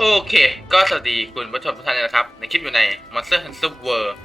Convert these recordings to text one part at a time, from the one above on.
โอเค ก็สวัสดีคุณผู้ชมทุกท่านนะครับ ในคลิปอยู่ใน Monster Hunter World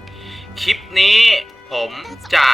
คลิปนี้ผมจะ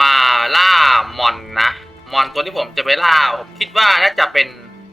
มาล่ามอนนะ มอนตัวที่ผมจะไปล่า ผมคิดว่าน่าจะเป็น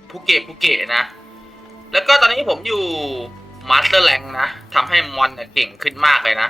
ภูเก็ตภูเก็ตนะ แล้วก็ตอนนี้ผมอยู่มาสเตอร์แ n งนะทำให้มอนเก่งขึ้นมากเลยนะ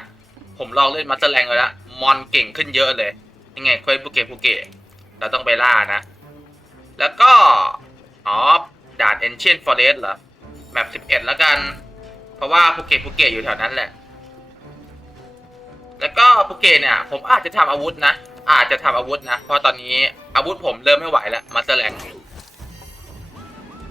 ผมลองเล่นมาสเตอร์แ n งเลยละมอนเก่งขึ้นเยอะเลย ยังไงเควสภูเก็ตภูเก็ตเราต้องไปล่านะ แล้วก็ อ๋อ ด่าน Ancient Forest เหรอ แมป11แล้วกัน เพราะว่าภูเก็ตภูเก็ตอยู่แถวนั้นแหละ แล้วก็ภูเก็ตเนี่ย ผมอาจจะทำอาวุธนะ อาจจะทำอาวุธนะ เพราะตอนนี้อาวุธผมเริ่มไม่ไหวแล้วมาสเตอร์แลง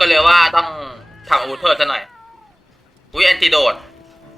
ก็เลยว่าต้องทำอาวุธเพิ่มซะหน่อย อุ้ยแอนติโดด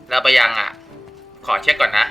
แล้วไปยังอะ ขอเช็คก่อนนะ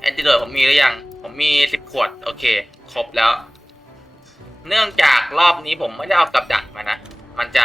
แอนติโดดผมมีหรือยัง ผมมี10ขวด โอเค ครบแล้ว เนื่องจากรอบนี้ผมไม่ได้เอากับดักมานะ มันจะ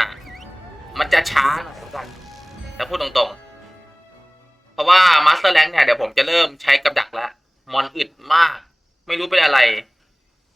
มันจะช้าหน่อยกันแต่พูดตรงๆ เพราะว่ามาสเตอร์แ n งเนี่ยเดี๋ยวผมจะเริ่มใช้กับดักแล้วมอนอึดมาก ไม่รู้เป็นอะไร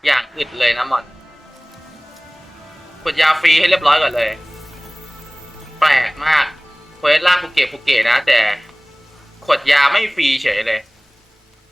อย่างอึดเลยนะมอนกดยาฟรีให้เรียบร้อยก่อนเลย แปลกมากเควสล่างภูเก็ตภูเก็ตนะ แต่ขวดยาไม่ฟรีเฉยเลย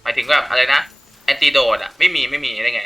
หมายถึงแบบอะไรนะแอนติโดดอะไม่มีไม่มีได้ไง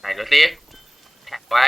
ไหนดูสิ ไว้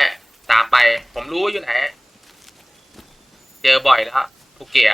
ตามไป ผมรู้อยู่ไหน เจอบ่อยแล้วภูเก็ต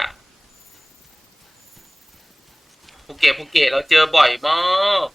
ภูเก็ตภูเก็ตเราเจอบ่อยมาก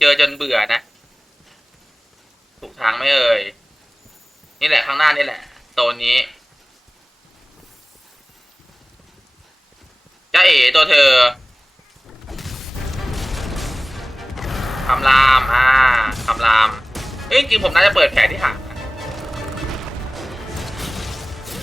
เจอจนเบื่อนะ ถูกทางไม่เอ่ย นี่แหละข้างหน้านี่แหละโซนนี้จ้าเอ๋ตัวเธอคำราม อ่าคำราม เอ้ยจริงผมน่าจะเปิดแผลที่หาง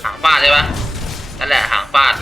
หางฟาดใช่ปะนั่นแหละหางฟาด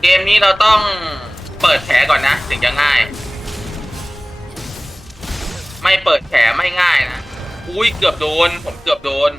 เกมนี้เราต้องเปิดแผลก่อนนะ ถึงจะง่าย ไม่เปิดแผลไม่ง่ายนะ อุ้ยเกือบโดน ผมเกือบโดน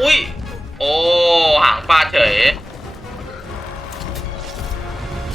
อุ้ย โอ้หางฟาดเฉย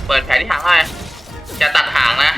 เปิดแผลที่หางเลยจะตัดหางนะ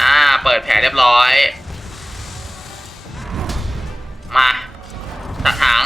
อ่า เปิดแผลเรียบร้อย มาตัดหาง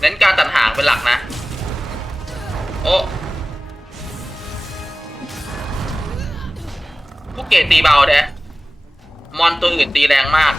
เน้นการตัดหางเป็นหลักนะ โอ้ผู้เกตตีเบาแท้มอนตัวอื่นตีแรงมาก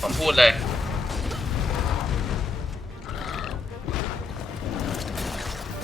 ผมพูดเลย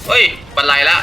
เฮ้ย บันไลละ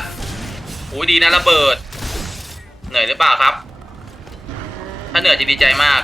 โอ้ยดีนะระเบิด เหนื่อยหรือเปล่าครับ ถ้าเหนื่อยจะดีใจมาก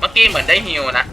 เมื่อกี้เหมือนได้ฮิวนะ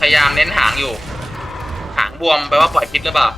พยายามเน้นหางอยู่ หางบวมแปลว่าปล่อยพิษหรือเปล่า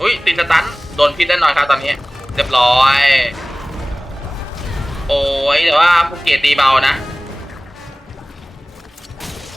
อุ้ยติดสตันโดนพิษแน่นอนครับตอนนี้ เรียบร้อย โอ้ยแต่ว่าภูเก็ตตีเบานะ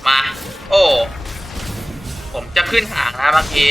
มา โอ้ ผมจะขึ้นหางนะเมื่อกี้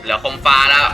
เหลือคมฟ้าแล้ว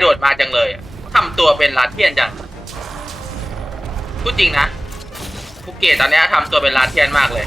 โดดไปโดดมาจังเลยทำตัวเป็นลาเทียนจังพูดจริงนะภูเก็ตตอนนี้ทำตัวเป็นลาเทียนมากเลย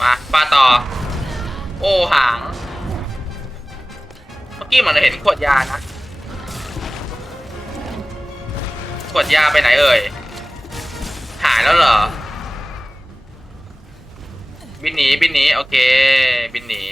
มาปาต่อ โอ้หาง เมื่อกี้มันเห็นขวดยานะ ขวดยาไปไหนเอ่ย หายแล้วเหรอ บินหนีบินหนีโอเค บินหนี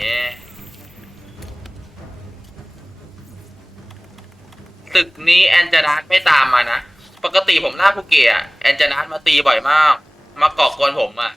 ตึกนี้แอนเจนัสไม่ตามมานะ ปกติผมหน้าภูเก็ตอะแอนเจนัสมาตีบ่อยมาก มาเกาะกวนผมอะ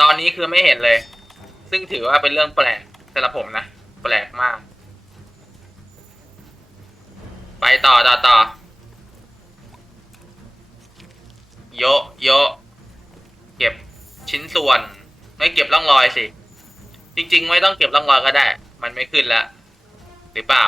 ตอนนี้คือไม่เห็นเลย ซึ่งถือว่าเป็นเรื่องแปลกสำหรับผมนะ แปลกมาก ไปต่อต่อต่อโยโยเก็บ ชิ้นส่วน ไม่เก็บร่องรอยสิ จริง ๆ ไม่ต้องเก็บร่องรอยก็ได้ มันไม่ขึ้นแล้วหรือเปล่า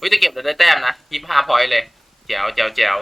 วิจะเก็บเดี๋ยวได้แต้มนะยี่ห้าพอยเลยแจ๋วแจ๋วแจ๋ว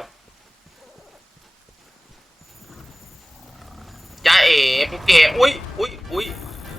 จ้าเอ๋ภูเกอุ้ยอุ้ยอุ้ย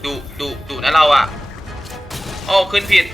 ดุดุดุนะเราอะอ้ขึ้นผิด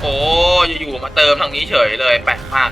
โอ้อยู่ๆมาเติมทางนี้เฉยเลยแปลกมาก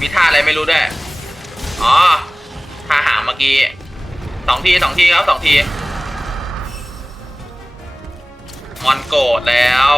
มีท่าอะไรไม่รู้ด้วย อ๋อท่าหางเมื่อกี้สองทีสองทีครับสองทีมอนโกรธแล้ว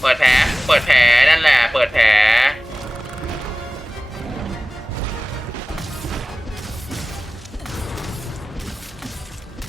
เปิดแผลเปิดแผลนั่นแหละ เปิดแผล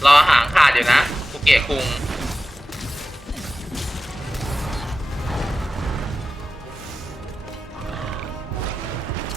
รอหางขาดอยู่นะภูเก็ตคุง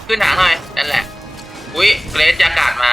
ขึ้นหางหน่อยนั่นแหละ อุ้ยเกรซจะกาดมา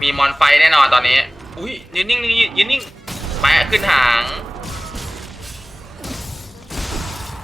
มีมอนไฟแน่นอนตอนนี้ อุ้ยยืนนิ่งยืนนิ่งไปขึ้นหาง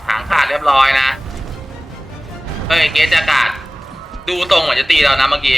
หางขาดเรียบร้อยนะ เฮ้ยเกรซจะกาดดูตรงเหมือนจะตีเรานะเมื่อกี้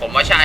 ผมว่าใช่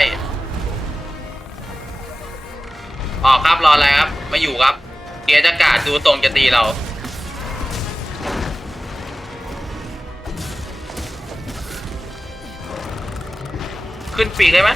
ออกครับรออะไรครับ ไม่อยู่ครับ เกร์จะกาดดูตรงจะตีเรา ขึ้นปีกได้ไหม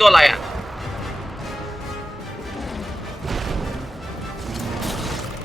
ตัวอะไรอะ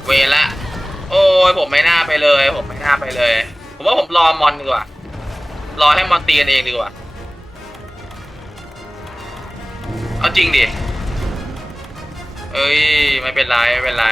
เวละ โอ้ยผมไม่น่าไปเลย ผมไม่น่าไปเลย ผมว่าผมรอมอนดีกว่า รอให้มอนตีกันเองดีกว่า เอาจริงดิ เอ้ย ไม่เป็นไร ไม่เป็นไร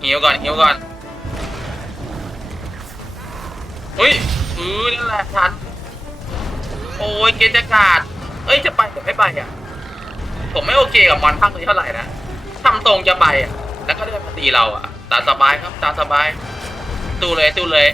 หิวก่อนหิวก่อนเฮ้ยอือนั่นแหละทัน โอ้ยเกณฑ์จะกาดเอ้ยจะไปแต่ไม่ไปอะ ผมไม่โอเคกับมอนภาคนี้เท่าไหร่นะทำตรงจะไปอะ แล้วก็เดินมาตีเราอะ ตาสบายครับ ตาสบายตู้เลยตู้เลย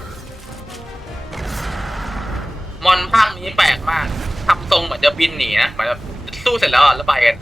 มอนภาคนี้แปลกมากทำตรงเหมือนจะบินหนีนะเหมือนแบบสู้เสร็จแล้วอะแล้วไปกัน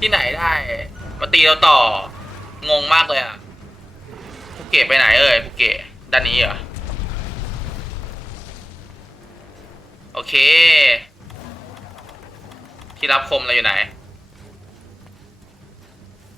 ที่ไหนได้ มาตีเราต่อ งงมากเลยอะภูเก็ตไปไหนเอ่ยภูเก็ตด้านนี้เหรอ โอเค ที่รับคมเราอยู่ไหน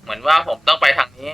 เหมือนว่าผมต้องไปทางนี้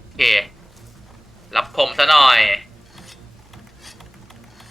โอเค รับคมซะหน่อย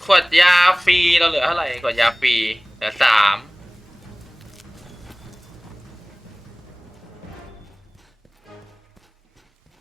ขวดยาฟรีเราเหลือเท่าไหร่ ขวดยาฟรีเหลือสาม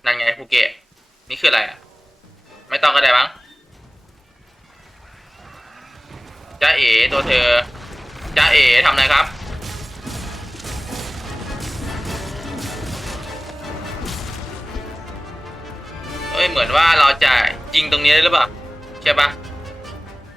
นั่นไงภูเก็ตนี่คืออะไรอะ ไม่ต้องก็ได้มั้ง จ้าเอ๋ตัวเธอจ้าเอ๋ทำอะไรครับ เอ้ยเหมือนว่าเราจะยิงตรงนี้ได้หรือเปล่าใช่ปะ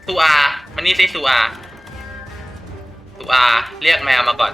สุอา มันนี่สิสุอาสุอา เรียกแมวมาก่อน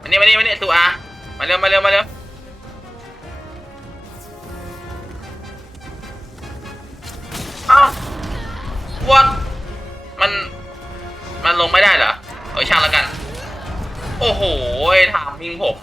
มานี่มานี่มานี่สุอา มาเร็วมาเร็วมาเร็วอ้าว วัดมันมันลงไม่ได้เหรอ เอาช่างแล้วกัน โอ้โหถามมิงผม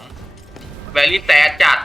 แวรี่แซดจัด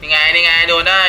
นี่ไงนี่ไงโดนได้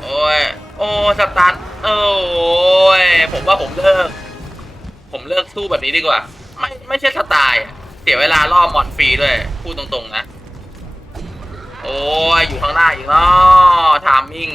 โอ้ย โอ้สตาร์ทโอ้ย ผมว่าผมเลิก ผมเลิกสู้แบบนี้ดีกว่า ไม่ไม่ใช่สไตล์ เสียเวลาล่อมอนฟรีด้วย พูดตรงๆนะ โอ้ยอยู่ข้างหน้าอีกเนาะทามมิ่ง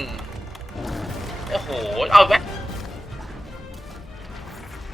โอ้โห เอาไหม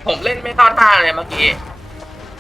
ผมเล่นไม่เข้าท่าเลยเมื่อกี้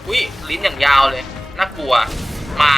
อุ้ยลิ้นอย่างยาวเลย น่ากลัว มา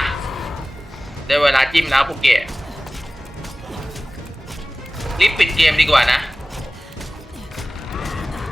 ได้เวลาจิ้มแล้วภูเก็ตรีบปิดเกมดีกว่านะ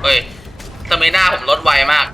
เฮ้ยสมัยหน้าผมลดไวมาก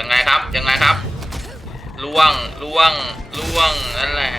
ยังไงครับ ยังไงครับล่วงล่วงล่วงนั่นแหละ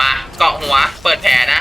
มาเกาะหัว เปิดแผลนะ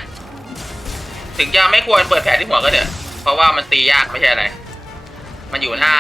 ถึงจะไม่ควรเปิดแผลที่หัวก็เถอะเพราะว่ามันตียากไม่ใช่อะไร มันอยู่หน้า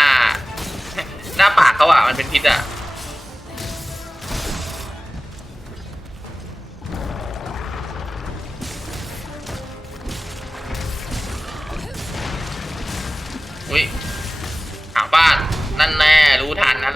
หน้าปากเขาอะ มันเป็นพิษอะ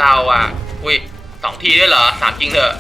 เราอะ อุ้ยสองทีด้วยเหรอสามจริงเถอะ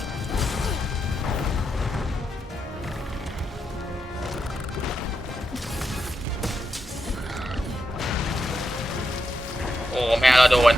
โอ้แม่เราโดน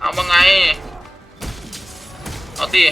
เอามาไง เอาสิ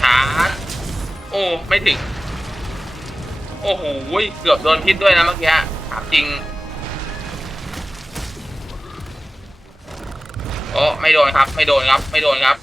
ชาร์จโอ้ ไม่ถึง โอ้โหเกือบโดนพิษด้วยนะเมื่อกี้ถามจริง อ้ไม่โดนครับ ไม่โดนครับ ไม่โดนครับ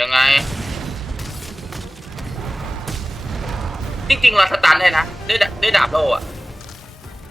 ยังไง จริงๆเราสตันได้นะด้วยด้วยดาบโลอะ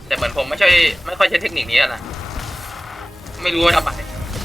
แต่เหมือนผมไม่ใช่ไม่ค่อยใช้เทคนิคนี้อะนะไม่รู้ว่าทำไม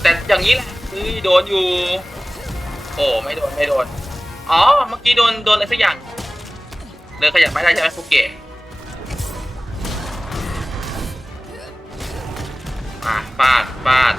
แต่อย่างนี้แหละคือโดนอยู่ โอ้ไม่โดนไม่โดน อ๋อ เมื่อกี้โดนโดนอะไรสักอย่างเลยขยับไม่ได้ใช่ไหมฟุเกะอะฟาดฟาด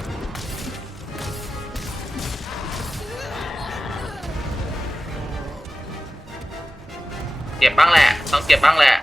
เจ็บบ้างแหละ ต้องเจ็บบ้างแหละ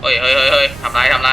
เฮ้ยเฮ้ยเฮ้ยเฮ้ยทำไรทำไร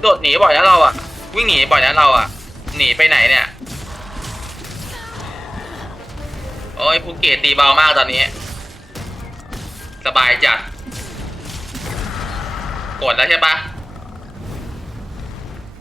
โดดหนีบ่อยนะเราอะ วิ่งหนีบ่อยนะเราอะ หนีไปไหนเนี่ย โอ้ยภูเก็ตตีเบามากตอนนี้ สบายจัด กดแล้วใช่ปะ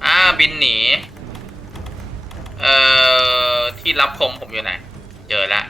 อ่าบินหนี เอ่อ ที่รับคมผมอยู่ไหน เจอแล้ว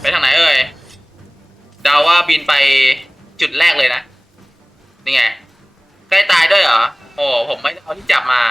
ไปทางไหนเอ่ยเดาว่าบินไปจุดแรกเลยนะ นี่ไง ใกล้ตายด้วยเหรอ โอ้ผมไม่ได้เอาที่จับมา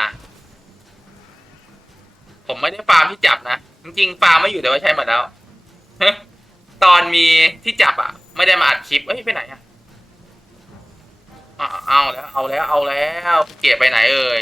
ผมไม่ได้ฟาร์มที่จับนะ จริงๆฟาร์มไม่อยู่แต่ว่าใช้หมดแล้วตอนมีที่จับอะ ไม่ได้มาอัดคลิปเอ้ยไปไหนอะเอาแล้วเอาแล้วเอาแล้วเกียไปไหนเอ่ย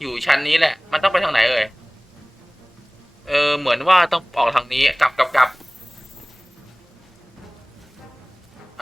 อยู่ชั้นนี้แหละ มันต้องไปทางไหนเอ่ยเออเหมือนว่าต้องออกทางนี้กลับกลับกลับ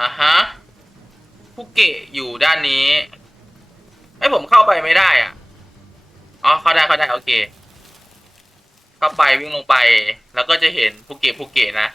อะฮะภูเก็ตอยู่ด้านนี้ไอ้ผมเข้าไปไม่ได้อะอ๋อเข้าได้เข้าได้โอเค เข้าไปวิ่งลงไป แล้วก็จะเห็นภูเก็ตภูเก็ตนะ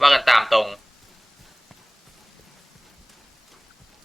ว่ากันตามตรง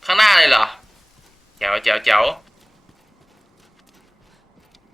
ข้างหน้าเลยเหรอแจ๋วแจ๋วแจ๋ว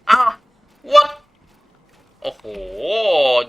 อ้าววัดโอ้โห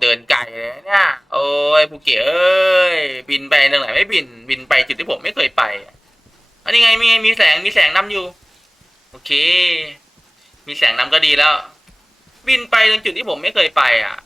เดินไกลเลยเนี่ยโอ้ยภูเก็ตเอ้ย บินไปทางไหนไม่บิน บินไปจุดที่ผมไม่เคยไปอันนี้ไงมีไงมีแสงมีแสงนำอยู่ โอเค มีแสงนำก็ดีแล้ว บินไปตรงจุดที่ผมไม่เคยไปอะ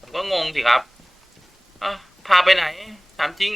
ผมก็งงสิครับอะพาไปไหน ถามจริง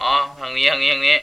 อ๋อ ทางนี้ทางนี้ทางนี้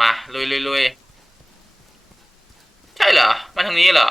มาลุยลุยลุยใช่เหรอ มาทางนี้เหรอ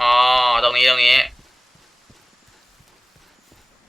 อ๋อ ตรงนี้ตรงนี้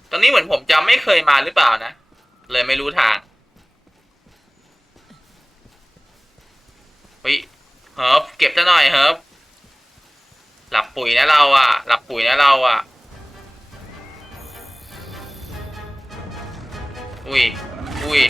ตรงนี้เหมือนผมจะไม่เคยมาหรือเปล่านะ เลยไม่รู้ทาง เฮ้ยเฮิร์บเก็บซะหน่อยเฮิร์บหลับปุ๋ยนะเราอะ หลับปุ๋ยนะเราอะ อุ้ย อุ้ย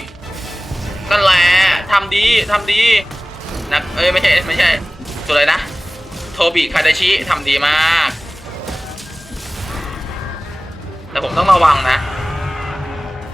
นั่นแหละทำดีทำดีนักเอ้ยไม่ใช่ไม่ใช่ ตัวอะไรนะ โทบิคาดาชิทำดีมาก แต่ผมต้องระวังนะ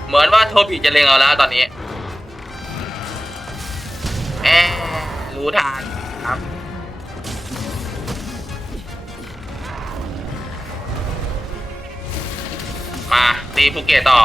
เหมือนว่าโทบิจะเล็งเราแล้วตอนนี้ รู้ทางครับมาตีภูเก็ตต่อ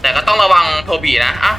แต่ก็ต้องระวังโทบินะอะ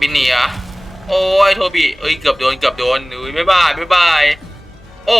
บินหนีเหรอโอ้ยโทบิเอ้ยเกือบโดนเกือบโดนอุ้ยบ๊ายบายบ๊ายบายโอ้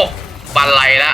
บันไลละ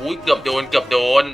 อุ้ยเกือบโดนเกือบโดน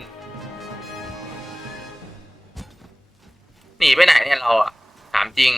หนีไปไหนเนี่ยเราอะถามจริง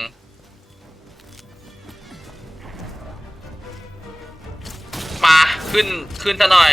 มาขึ้นขึ้นซะหน่อย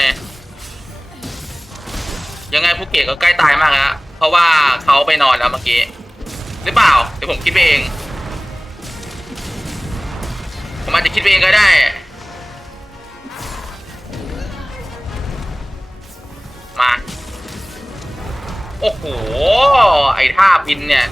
ยังไงภูเก็ตก็ใกล้ตายมากแล้วเพราะว่าเขาไปนอนแล้วเมื่อกี้หรือเปล่าเดี๋ยวผมคิดไปเอง ผมอาจจะคิดไปเองก็ได้ มา โอ้โห ไอ้ท่าบินเนี่ย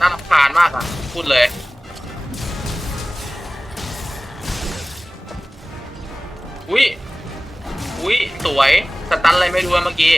น่ารำคาญมากอะพูดเลย อุ้ย อุ้ย สวย สตันอะไรไม่รู้เมื่อกี้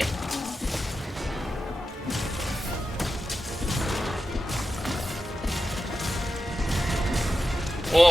โอ้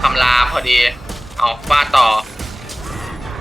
ทำลาพอดี เอาฟาต่อ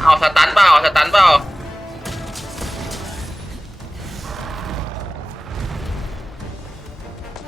เอาสตันเปล่าสตันเปล่า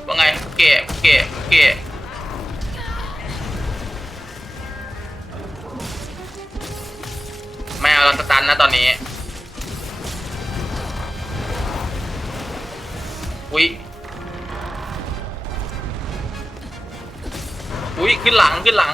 ว่าไง เกะเกะเกะ ไม่เอาสตันนะตอนนี้ อุ้ยอุ้ยขึ้นหลังขึ้นหลัง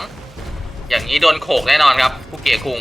อย่างนี้โดนโขกแน่นอนครับผู้เกียคุง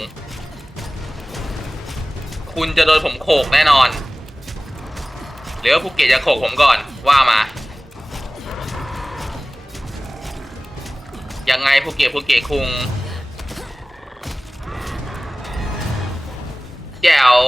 คุณจะโดนผมโขกแน่นอน หรือว่าผู้เกียจะโขกผมก่อนว่ามา ยังไงผู้เกียผู้เกียคุง แจ๋ว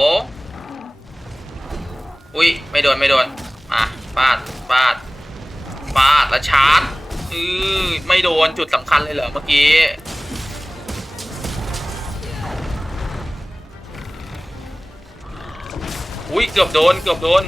อุ้ยไม่โดนไม่โดนมาฟาดฟาดฟาดแล้วชาร์จอือไม่โดนจุดสำคัญเลยเหรอเมื่อกี้อุ้ยเกือบโดนเกือบโดน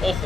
โอ้โห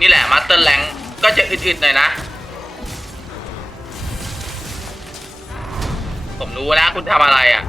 นี่แหละมาสเตอร์แลงก็จะอึดๆหน่อยนะ ผมรู้นะคุณทำอะไรอะ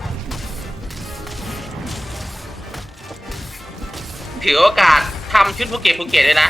ถือโอกาสทำชุดภูเก็ตภูเก็ตด้วยนะ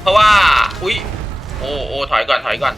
เพราะว่า อุ๊ยโอ้โอ้ถอยก่อนถอยก่อน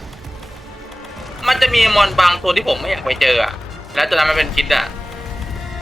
มันจะมีมอนบางตัวที่ผมไม่อยากไปเจออะแล้วตัวนั้นมันเป็นพิษอะ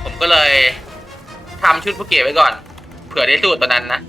ผมก็เลยทำชุดภูเก็ตไว้ก่อน เผื่อได้สูตรตัวนั้นนะ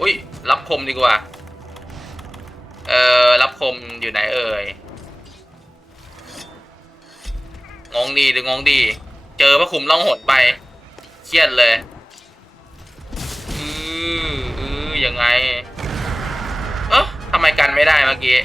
อุ๊ยรับคมดีกว่า เออรับคมอยู่ไหนเอ่ย งงดีหรืองงดี เจอพระคุมล่องหนไป เครียดเลย อืออือยังไง เอ๊ะทำไมกันไม่ได้เมื่อกี้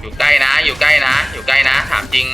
อยู่ใกล้นะ อยู่ใกล้นะ อยู่ใกล้นะ ถามจริง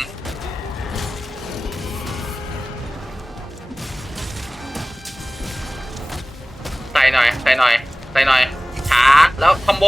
ใส่หน่อย ใส่หน่อย ใส่หน่อยชาร์จแล้วคอมโบ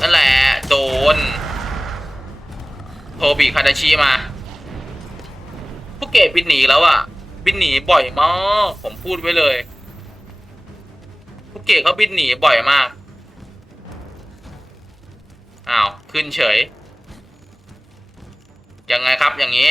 นั่นแหละ โดนโทบิคาดาชิมาผู้เกตบินหนีแล้วอะ บินหนีบ่อยมาก ผมพูดไว้เลยผู้เกตเขาบินหนีบ่อยมากอ้าวขึ้นเฉยยังไงครับอย่างนี้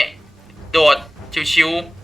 โดดชิวๆ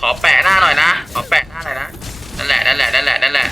ขอแปะหน้าหน่อยนะ ขอแปะหน้าหน่อยนะ นั่นแหละ นั่นแหละ นั่นแหละ นั่นแหละ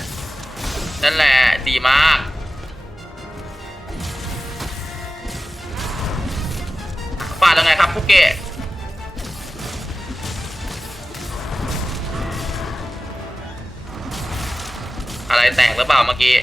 นั่นแหละ ดีมาก ฟาดแล้วไงครับผู้เกะอะไรแตกหรือเปล่าเมื่อกี้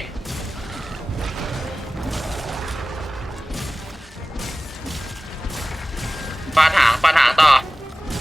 ฟาดหางฟาดหางต่อ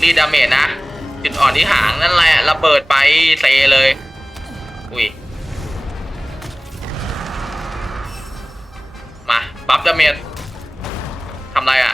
รีดดาเมจนะ จุดอ่อนที่หางนั่นแหละระเบิดไปเซเลย อุ้ย มาบัฟดาเมจทำไรอะ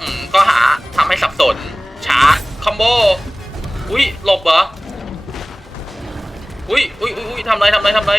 อืม ก็หาทำให้สับสนชาร์จคอมโบ อุ้ยหลบเหรอ อุ้ยอุ้ยอุ้ยอุ้ยทำไรทำไรทำไร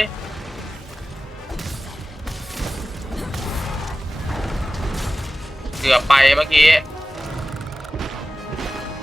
เกือบไปเมื่อกี้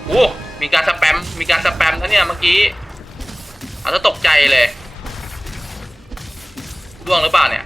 โอ้มีการสแปม มีการสแปมนะเนี่ยเมื่อกี้อาซะตกใจเลยล่วงหรือเปล่าเนี่ย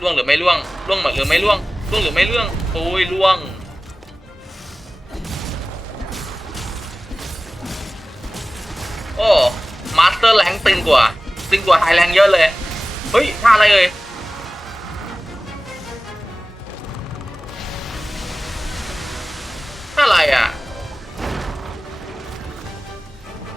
ล่วงหรือไม่ล่วงล่วงหรือไม่ล่วงล่วงหรือไม่ล่วงโอ้ยล่วงโอ้มาสเตอร์แรงตึงกว่าตึงกว่าไฮแรงเยอะเลย เฮ้ยท่าอะไรเอ่ย อะไรอะ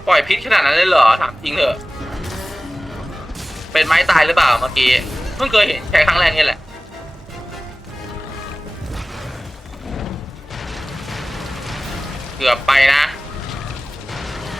ปล่อยพิษขนาดนั้นเลยเหรอ ถามจริงเถอะ เป็นไม้ตายหรือเปล่าเมื่อกี้ เพิ่งเคยเห็นใช้ครั้งแรกนี่แหละ เกือบไปนะ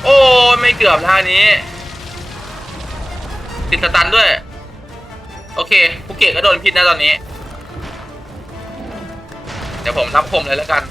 โอ้ไม่เกือบท่านี้ ติดสตันด้วย โอเคภูเก็ตก็โดนพิษนะตอนนี้ เดี๋ยวผมรับคมเลยแล้วกัน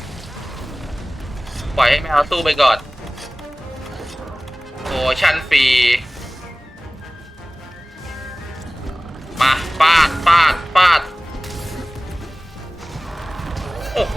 ปล่อยให้แมวสู้ไปก่อนโอชั่นฟรี มาปาดปาดปาด โอ้โห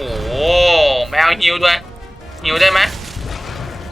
แมวฮิวด้วย ฮิวได้ไหม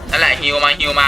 นั่นแหละฮิวมาฮิวมา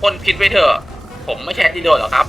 พ่นพิษไปเถอะ ผมไม่ใช่ดีโดดหรอกครับ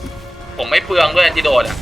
ผมไม่เปลืองด้วยดีโดดอะ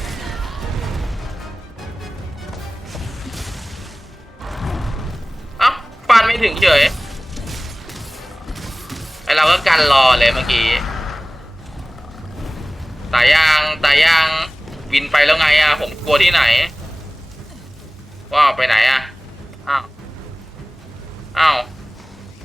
าฟาดไม่ถึงเฉยไอเราก็กันรอเลยเมื่อกี้ตายยางตายยางวินไปแล้วไงอะ ผมกลัวที่ไหน ว่าไปไหนอะอ้าวอ้าว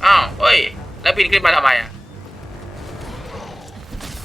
อ้าวเฮ้ย แล้วบินขึ้นมาทำไมอะ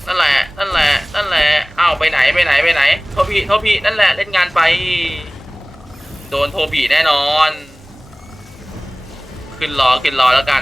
นั่นแหละ นั่นแหละ นั่นแหละอ้าวไปไหนไปไหนไปไหนโทบีโทบีนั่นแหละเล่นงานไป โดนโทบีแน่นอน ขึ้นรอขึ้นรอแล้วกัน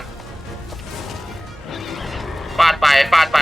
ฟาดไปฟาดไป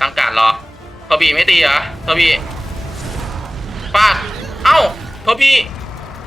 ตั้งการรอโทบีไม่ตีเหรอโทบีฟาดเอ้าโทบี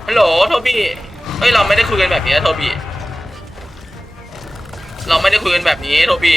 ฮัลโหลโทบีเฮ้ยเราไม่ได้คุยกันแบบนี้นะโทบีเราไม่ได้คุยกันแบบนี้โทบี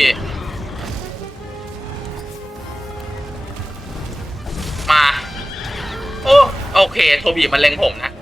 เค โทบีมันเล็งผมนะ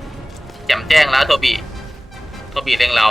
แจ่มแจ้งแล้วโทบีโทบีเล็งเรา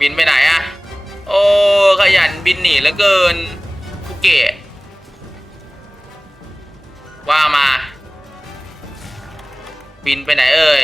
บินไปไหนอะโอ้ขยันบินหนีเหลือเกินภูเก็ตว่ามา บินไปไหนเอ่ย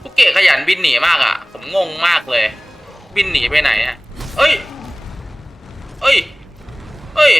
ภูเก็ตขยันบินหนีมากอะผมงงมากเลย บินหนีไปไหนอะเอ้ย เอ้ย เอ้ย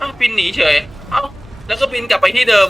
อ้าบินหนีเฉย เอ้าแล้วก็บินกลับไปที่เดิม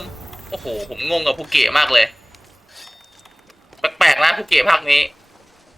โอ้โห ผมงงกับภูเก็ตมากเลย แปลกๆนะภูเก็ตภาคนี้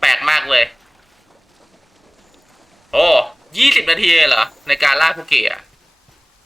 แปลกมากเลย โอ้ยี่สิบนาทีเลยเหรอ ในการล่าภูเก็ตอะ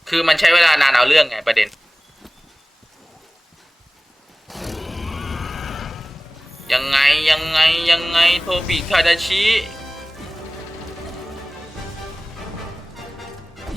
คือมันใช้เวลานานเอาเรื่องไงประเด็น ยังไงยังไงยังไงโทบิคาดาชิ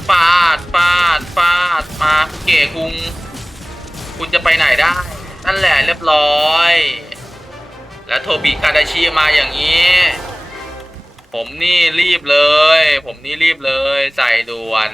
ฟาดฟาดฟาดมาเก็ตคุง คุณจะไปไหนได้ นั่นแหละเรียบร้อย แล้วโทบิคาดาชิมาอย่างนี้ ผมนี่รีบเลย ผมนี่รีบเลยใส่ด่วน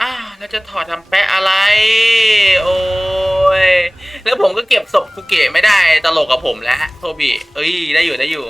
อ่าแล้วจะถอดทำแปะอะไร โอ้ย แล้วผมก็เก็บศพคุเกะไม่ได้ตลกกับผมแล้วโทบิเอ้ยได้อยู่ได้อยู่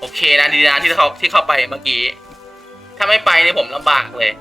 โอเคนะดีนะที่เขาที่เข้าไปเมื่อกี้ ถ้าไม่ไปนี่ผมลำบากเลย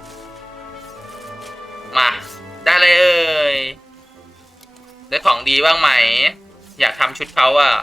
มา ได้เลยเอ้ยได้ของดีบ้างไหม อยากทำชุดเขาอะ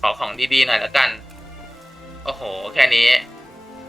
ขอของดีๆหน่อยแล้วกัน โอ้โห แค่นี้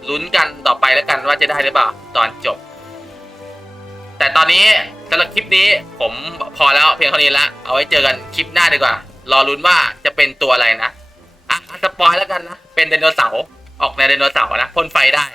ลุ้นกันต่อไปแล้วกันว่าจะได้หรือเปล่า ตอนจบ แต่ตอนนี้สำหรับคลิปนี้ผมพอแล้วเพียงเท่านี้ละ เอาไว้เจอกันคลิปหน้าดีกว่า รอลุ้นว่าจะเป็นตัวอะไรนะ อะสปอยแล้วกันนะ เป็นไดโนเสาร์ออกในไดโนเสาร์นะพ่นไฟได้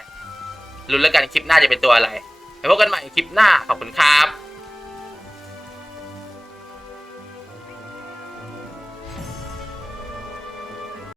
ลุ้นแล้วกันคลิปหน้าจะเป็นตัวอะไรไปพบกันใหม่คลิปหน้าขอบคุณครับ